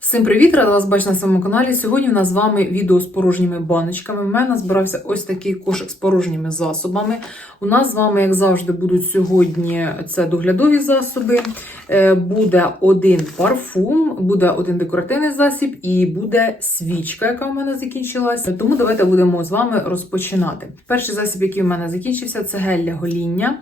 Всім привіт! Рада вас бачити на своєму каналі. Сьогодні у нас з вами відео з порожніми баночками. У мене збирався ось такий кошик з порожніми засобами. У нас з вами, як завжди, будуть сьогодні це доглядові засоби. Е, Буде один парфум, буде один декоративний засіб і буде свічка, яка в мене закінчилася. Тому давайте будемо з вами розпочинати. Перший засіб, який в мене закінчився, це гель для гоління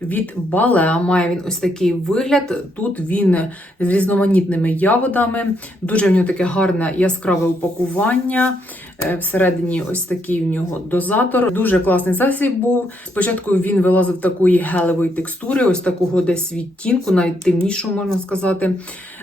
від Балеа. Має він ось такий вигляд. Тут він з різноманітними ягодами. Дуже в нього таке гарне яскраве упакування. Е, Всередині ось такий в нього дозатор. Дуже класний засіб був. Спочатку він вилазив такої гелевої текстури, ось такого десь відтінку, навіть темнішого, можна сказати.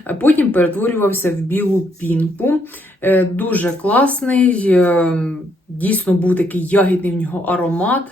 Е, Потім перетворювався в білу пінку. Е, Дуже класний, дійсно був такий ягідний в нього аромат.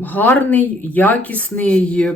Гарний, якісний.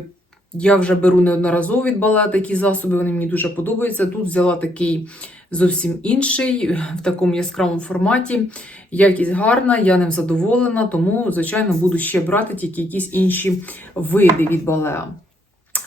Я вже беру неодноразово від балета такі засоби, вони мені дуже подобаються. Тут взяла такий зовсім інший, в такому яскравому форматі. Якість гарна, я ним задоволена, тому, звичайно, буду ще брати тільки якісь інші види від балеа.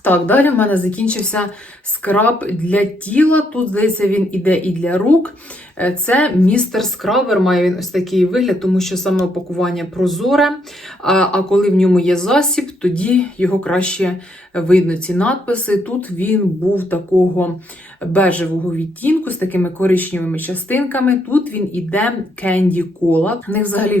Так, далі в мене закінчився скраб для тіла. Тут, здається, він іде і для рук. Е, Це містер скрабер, має він ось такий вигляд, тому що саме опакування прозоре. А, коли в ньому є засіб, тоді його краще видно. Ці надписи. Тут він був такого бежевого відтінку з такими коричневими частинками. Тут він іде Candy Cola. В них взагалі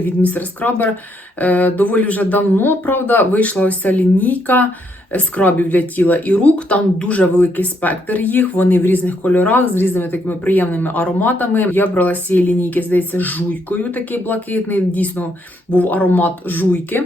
від містер скрабер е, доволі вже давно, правда, вийшла ось ця лінійка скрабів для тіла і рук. Там дуже великий спектр їх. Вони в різних кольорах з різними такими приємними ароматами. Я брала з цієї лінійки, здається, жуйкою, такий блакитний. Дійсно був аромат жуйки.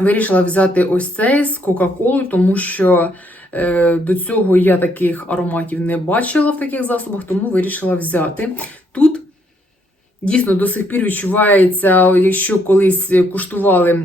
Вирішила взяти ось цей з Кока-Колою, тому що е, до цього я таких ароматів не бачила в таких засобах, тому вирішила взяти. Тут Дійсно, до сих пір відчувається, якщо колись куштували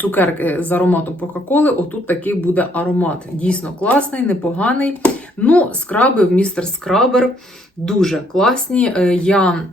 цукерки з ароматом Кока-Коли, отут такий буде аромат. Дійсно класний, непоганий. Ну, скраби в містер Скрабер дуже класні. Е, Я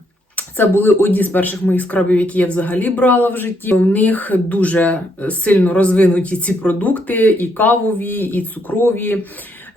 це були одні з перших моїх скрабів, які я взагалі брала в житті. В них дуже сильно розвинуті ці продукти, і кавові, і цукрові.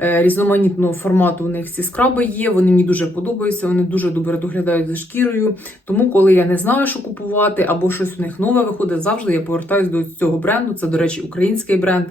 Е, Різноманітного формату у них ці скраби є. Вони мені дуже подобаються, вони дуже добре доглядають за шкірою. Тому, коли я не знаю, що купувати, або щось у них нове виходить, завжди я повертаюся до цього бренду. Це, до речі, український бренд.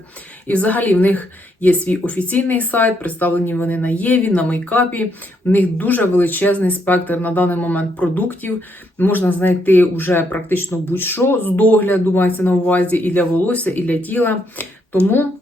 І взагалі в них є свій офіційний сайт, представлені вони на Єві, на мейкапі. В них дуже величезний спектр на даний момент продуктів. Можна знайти вже практично будь-що з догляду, мається на увазі і для волосся, і для тіла. Тому.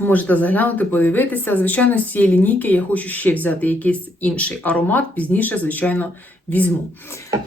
Можете заглянути, подивитися. Звичайно, з цієї лінійки я хочу ще взяти якийсь інший аромат, пізніше, звичайно, візьму.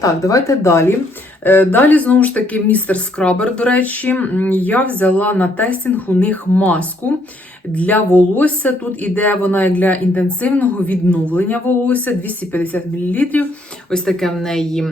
Так, давайте далі. Е, Далі, знову ж таки, містер Скрабер, до речі, я взяла на тестінг у них маску для волосся. Тут іде вона для інтенсивного відновлення волосся 250 мл. Ось таке в неї.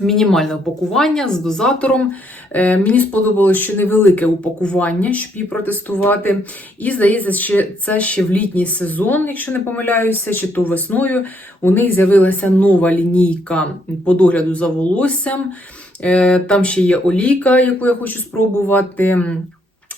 Мінімальне упакування з дозатором. Е, мені сподобалось, що невелике упакування, щоб її протестувати. І, здається, ще, це ще в літній сезон, якщо не помиляюся, чи то весною. У них з'явилася нова лінійка по догляду за волоссям. Е, там ще є олійка, яку я хочу спробувати.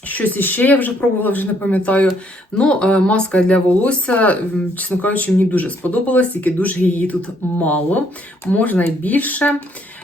Щось іще я вже пробувала, вже не пам'ятаю. Ну, е, маска для волосся, чесно кажучи, мені дуже сподобалась, тільки дуже її тут мало. Можна і більше.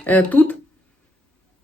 Е, Тут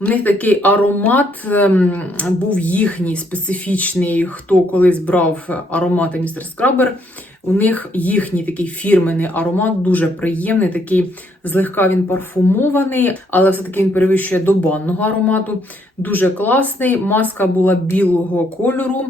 у них такий аромат ем, був їхній специфічний. Хто колись брав аромати містер Скрабер, у них їхній такий фірменний аромат, дуже приємний, такий злегка він парфумований, але все-таки він перевищує до банного аромату. Дуже класний. Маска була білого кольору,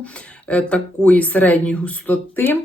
е, такої середньої густоти.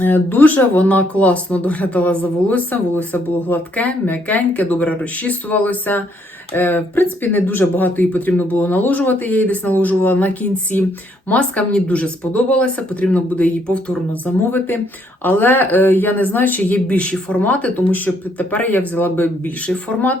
Е, Дуже вона класно доглядала за волоссям. Волосся було гладке, м'якеньке, добре розчісувалося. Е, В принципі, не дуже багато її потрібно було наложувати. Я її десь наложувала на кінці. Маска мені дуже сподобалася, потрібно буде її повторно замовити. Але е, я не знаю, чи є більші формати, тому що тепер я взяла би більший формат.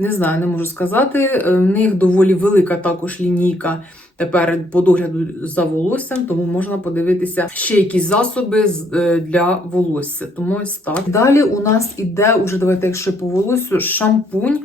Не знаю, не можу сказати. Е, В них доволі велика також лінійка тепер по догляду за волоссям, тому можна подивитися ще якісь засоби е, для волосся. Тому ось так. Далі у нас іде, уже давайте, якщо по волосю, шампунь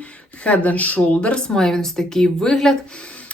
Head and Shoulders. Має він ось такий вигляд.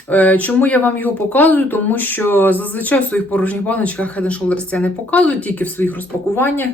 Е, Чому я вам його показую? Тому що зазвичай в своїх порожніх баночках Head Shoulders я не показую, тільки в своїх розпакуваннях,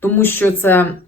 тому що це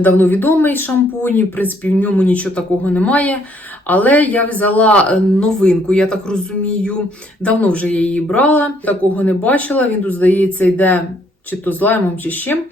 давно відомий шампунь, в принципі, в ньому нічого такого немає. Але я взяла е, новинку, я так розумію. Давно вже я її брала, такого не бачила. Він тут, здається, йде чи то з лаймом, чи з чим.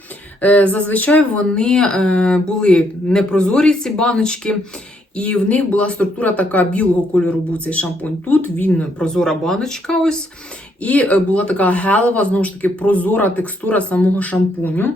Е, Зазвичай вони е, були непрозорі, ці баночки. І в них була структура така білого кольору був цей шампунь. Тут він прозора баночка, ось. І е, була така гелева, знову ж таки, прозора текстура самого шампуню.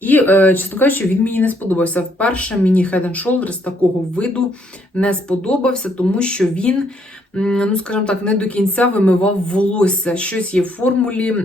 І, е, чесно кажучи, він мені не сподобався. Вперше мені Head Shoulders такого виду не сподобався, тому що він, ну скажімо так, не до кінця вимивав волосся. Щось є в формулі.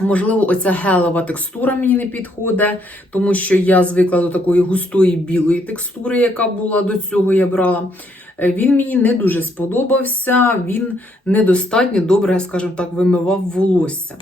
Можливо, оця гелева текстура мені не підходить, тому що я звикла до такої густої білої текстури, яка була до цього, я брала. Е, Він мені не дуже сподобався, він недостатньо добре, скажімо так, вимивав волосся.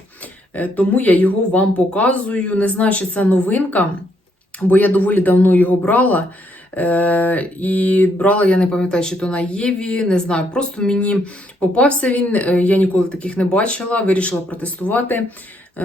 Е, Тому я його вам показую. Не знаю, чи це новинка, бо я доволі давно його брала. Е, І брала, я не пам'ятаю, чи то на Єві, не знаю. Просто мені попався він, е, я ніколи таких не бачила, вирішила протестувати.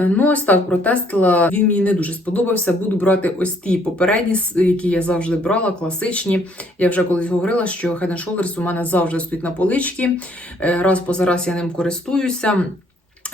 Ну, ось так протестила. Він мені не дуже сподобався. Буду брати ось ті попередні, які я завжди брала, класичні. Я вже колись говорила, що Head Shoulders у мене завжди стоїть на поличці. Раз поза раз я ним користуюся.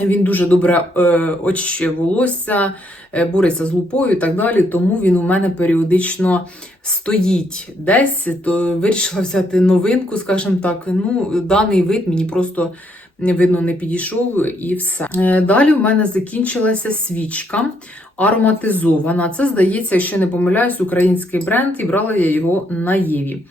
Він дуже добре е, очищує волосся, е, бореться з лупою і так далі. Тому він у мене періодично стоїть десь. То вирішила взяти новинку, скажімо так. Ну, даний вид мені просто видно не підійшов і все. Е, Далі в мене закінчилася свічка ароматизована. Це, здається, якщо не помиляюсь, український бренд, і брала я його на Єві.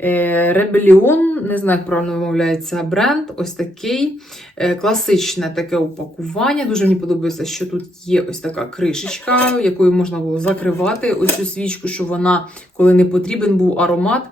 Ребеліон, не знаю, як правильно вимовляється бренд, ось такий е, класичне таке упакування. Дуже мені подобається, що тут є ось така кришечка, якою можна було закривати ось цю свічку, що вона, коли не потрібен був аромат,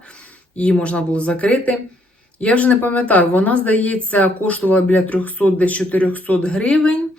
її можна було закрити. Я вже не пам'ятаю, вона, здається, коштувала біля 300 десь 400 гривень.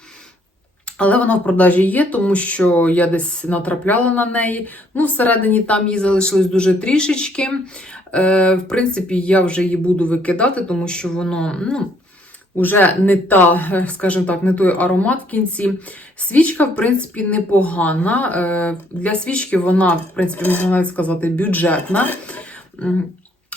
Але вона в продажі є, тому що я десь натрапляла на неї. Ну, всередині там її залишилось дуже трішечки. Е, в принципі, я вже її буду викидати, тому що воно, ну, вже не та, скажімо так, не той аромат в кінці. Свічка, в принципі, непогана. Е, для свічки вона, в принципі, можна навіть сказати, бюджетна.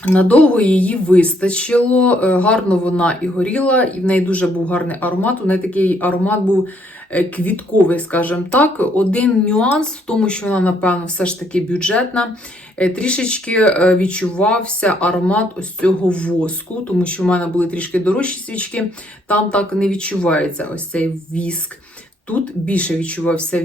Надовго її вистачило, е, гарно вона і горіла, і в неї дуже був гарний аромат. У неї такий аромат був е, квітковий, скажімо так. Один нюанс в тому, що вона, напевно, все ж таки бюджетна. Е, Трішечки відчувався аромат ось цього воску, тому що в мене були трішки дорожчі свічки, там так не відчувається ось цей віск. Тут більше відчувався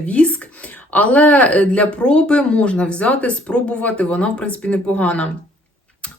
віск, але для проби можна взяти, спробувати, вона, в принципі, непогана.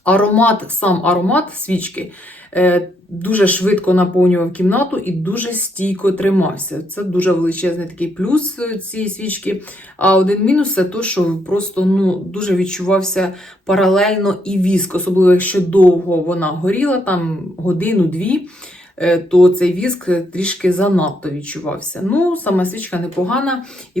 Аромат, сам аромат свічки е, дуже швидко наповнював кімнату і дуже стійко тримався. Це дуже величезний такий плюс е, цієї свічки. А один мінус це то, що просто ну, дуже відчувався паралельно і віск, особливо якщо довго вона горіла, там годину-дві. е, То цей віск трішки занадто відчувався. Ну, сама свічка непогана, і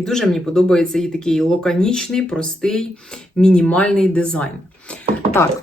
дуже мені подобається її такий лаконічний, простий, мінімальний дизайн. Так,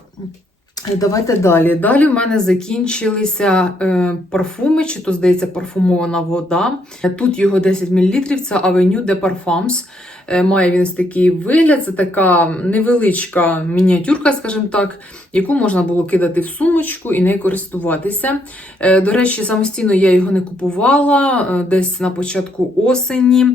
давайте далі. Далі в мене закінчилися е, парфуми, чи то, здається, парфумована вода. Тут його 10 мл, це Avenue de Parfums. Е, Має він такий вигляд, це така невеличка мініатюрка, скажімо так, яку можна було кидати в сумочку і нею користуватися. Е, До речі, самостійно я його не купувала десь на початку осені.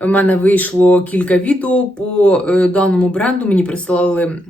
У мене вийшло кілька відео по даному бренду. Мені присилали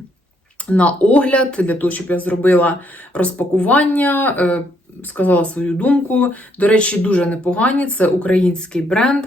на огляд для того, щоб я зробила розпакування, е, сказала свою думку. До речі, дуже непогані. Це український бренд,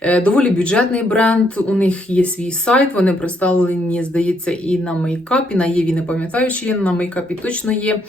е, доволі бюджетний бренд. У них є свій сайт. Вони представлені, здається, і на мейкапі. На Єві не пам'ятаю, чи є на мейкапі точно є.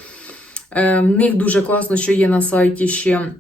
Е, В них дуже класно, що є на сайті ще.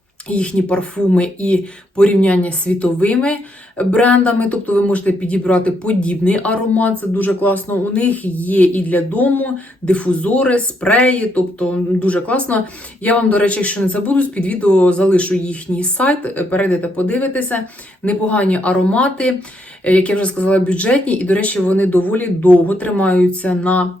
Їхні парфуми і порівняння з світовими брендами, тобто ви можете підібрати подібний аромат, це дуже класно. У них є і для дому дифузори, спреї, тобто дуже класно. Я вам, до речі, якщо не забуду, під відео залишу їхній сайт, перейдете, подивитися. Непогані аромати, е, як я вже сказала, бюджетні, і, до речі, вони доволі довго тримаються на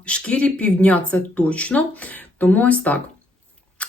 шкірі, півдня це точно. Тому ось так.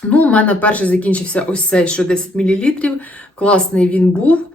Ну, у мене перший закінчився ось цей, що 10 мл. Класний він був.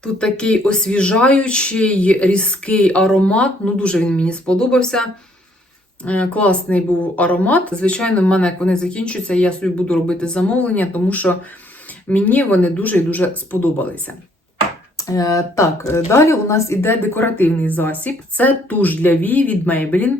Тут такий освіжаючий, різкий аромат. Ну, дуже він мені сподобався. Е, Класний був аромат. Звичайно, в мене, як вони закінчуються, я собі буду робити замовлення, тому що мені вони дуже і дуже сподобалися. Е, Так, е, далі у нас іде декоративний засіб. Це туш для вій від Maybelline.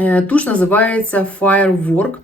Е, Туш називається Firework.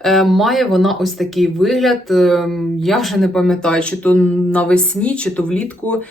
Е, Має вона ось такий вигляд. Е, Я вже не пам'ятаю, чи то навесні, чи то влітку.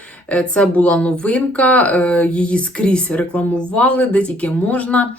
Це була новинка, її скрізь рекламували, де тільки можна.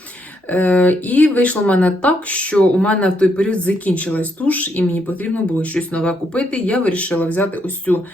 І вийшло в мене так, що у мене в той період закінчилась туш, і мені потрібно було щось нове купити. Я вирішила взяти ось цю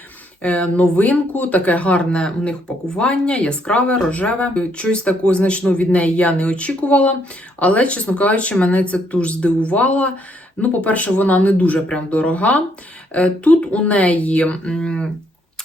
новинку, таке гарне у них пакування, яскраве, рожеве. Щось такого значного від неї я не очікувала, але, чесно кажучи, мене це туш здивувало. Ну, по-перше, вона не дуже прям дорога. Е, Тут у неї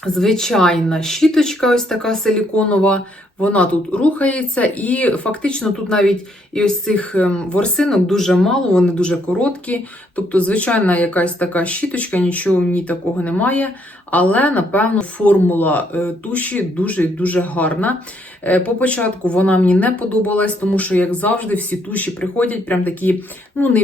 звичайна щіточка, ось така силіконова. Вона тут рухається, і фактично тут навіть і ось цих ем, ворсинок дуже мало, вони дуже короткі. Тобто, звичайна якась така щіточка, нічого в ній такого немає. Але, напевно, формула е, туші дуже і дуже гарна. Е, По початку вона мені не подобалась, тому що, як завжди, всі туші приходять, прям такі, ну не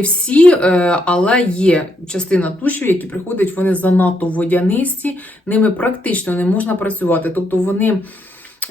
всі, е, але є частина тушів, які приходять, вони занадто водянисті, ними практично не можна працювати. Тобто вони.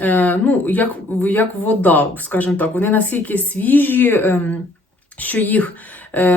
Е, ну, як, як вода, скажімо так, вони настільки свіжі, ем, що їх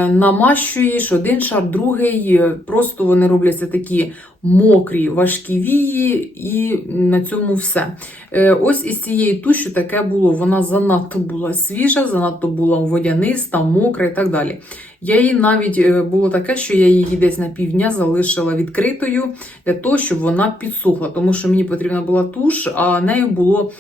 намащуєш один шар, другий, е, просто вони робляться такі мокрі, важкі вії, і на цьому все. Е, Ось із цієї туші таке було. Вона занадто була свіжа, занадто була водяниста, мокра і так далі. Я її навіть е, було таке, що я її десь на півдня залишила відкритою для того, щоб вона підсохла, тому що мені потрібна була туш, а нею було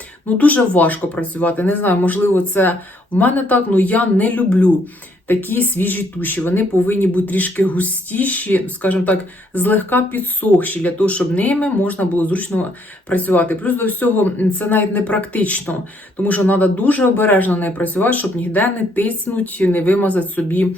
ну дуже важко працювати. Не знаю, можливо, це в мене так, ну я не люблю. Такі свіжі туші, вони повинні бути трішки густіші, скажімо так, злегка підсохші, для того, щоб ними можна було зручно працювати. Плюс до всього, це навіть не практично, тому що треба дуже обережно нею працювати, щоб ніде не тиснуть, не вимазати собі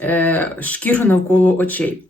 е, шкіру навколо очей.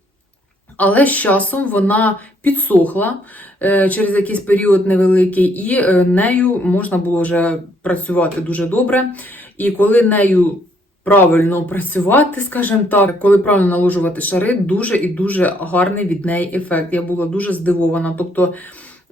Але з часом вона підсохла е, через якийсь період невеликий, і е, нею можна було вже працювати дуже добре. І коли нею правильно працювати, скажімо так, коли правильно наложувати шари, дуже і дуже гарний від неї ефект. Я була дуже здивована. Тобто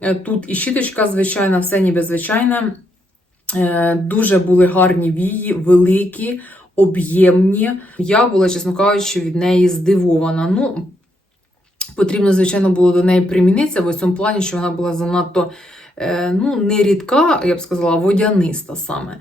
е, тут і щіточка звичайна, все ніби звичайне. Е, Дуже були гарні вії, великі, об'ємні. Я була, чесно кажучи, від неї здивована. Ну, потрібно, звичайно, було до неї примінитися в цьому плані, що вона була занадто е, ну, не рідка, я б сказала, водяниста саме.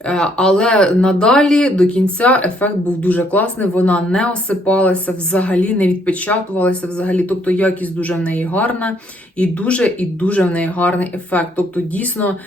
Е, Але надалі до кінця ефект був дуже класний. Вона не осипалася, взагалі не відпечатувалася взагалі. Тобто якість дуже в неї гарна, і дуже і дуже в неї гарний ефект. Тобто, дійсно.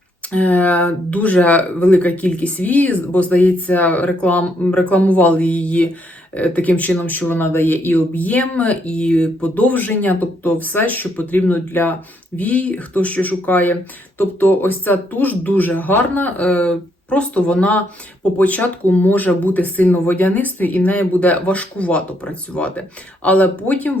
е, Дуже велика кількість вії, бо, здається, реклам, рекламували її таким чином, що вона дає і об'єм, і подовження, тобто все, що потрібно для вій, хто що шукає. Тобто, ось ця туш дуже гарна. е, Просто вона по початку може бути сильно водянистою і нею буде важкувато працювати. Але потім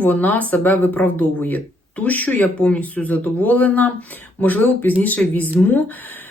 вона себе виправдовує. Тушу я повністю задоволена. Можливо, пізніше візьму.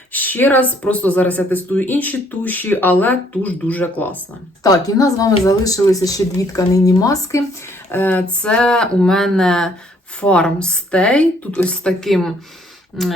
Ще раз, просто зараз я тестую інші туші, але туш дуже класна. Так, і в нас з вами залишилися ще дві тканинні маски. Е, Це у мене Farm Stay. Тут ось таким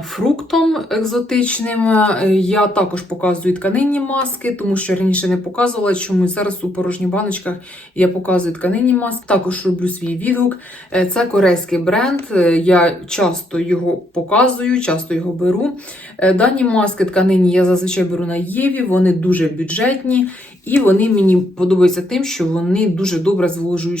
фруктом екзотичним. Е, Я також показую тканинні маски, тому що раніше не показувала, чому зараз у порожніх баночках я показую тканинні маски. Також роблю свій відгук. Е, Це корейський бренд. е, Я часто його показую, часто його беру. Е, Дані маски тканинні я зазвичай беру на Єві, вони дуже бюджетні. І вони мені подобаються тим, що вони дуже добре зволожують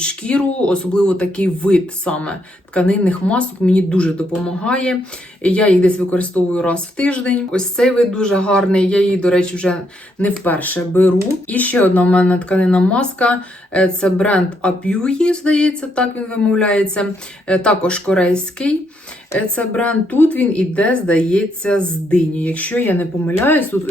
шкіру, особливо такий вид саме тканинних масок мені дуже допомагає. Я їх десь використовую раз в тиждень. Ось цей вид дуже гарний. Я її, до речі, вже не вперше беру. І ще одна в мене тканинна маска е, це бренд Apui, здається, так він вимовляється. Е, Також корейський. Е, Це бренд. Тут він іде, здається, з дині. Якщо я не помиляюсь, тут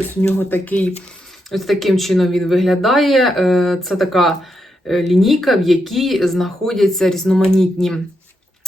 ось у нього такий. Ось таким чином він виглядає. Е, Це така е, лінійка, в якій знаходяться різноманітні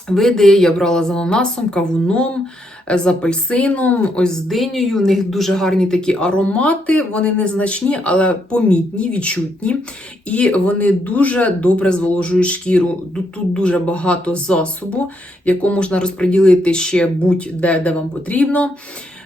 види. Я брала з ананасом, кавуном, е, з апельсином, ось з динею. У них дуже гарні такі аромати. Вони незначні, але помітні, відчутні. І вони дуже добре зволожують шкіру. Тут тут дуже багато засобу, яку можна розподілити ще будь-де, де вам потрібно.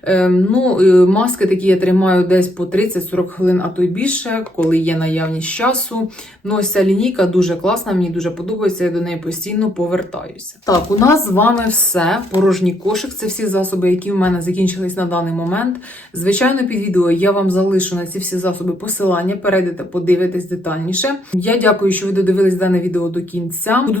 Ем, Ну, е, маски такі я тримаю десь по 30-40 хвилин, а то й більше, коли є наявність часу. Ну, ось ця лінійка дуже класна, мені дуже подобається, я до неї постійно повертаюся. Так, у нас з вами все. Порожній кошик. Це всі засоби, які в мене закінчились на даний момент. Звичайно, під відео я вам залишу на ці всі засоби посилання. Перейдете, подивитесь детальніше. Я дякую, що ви додивились дане відео до кінця. Буду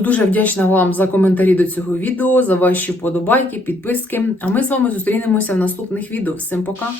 дуже вдячна вам за коментарі до цього відео, за ваші подобайки, підписки. А ми з вами зустрінемося в наступних відео. Всім пока!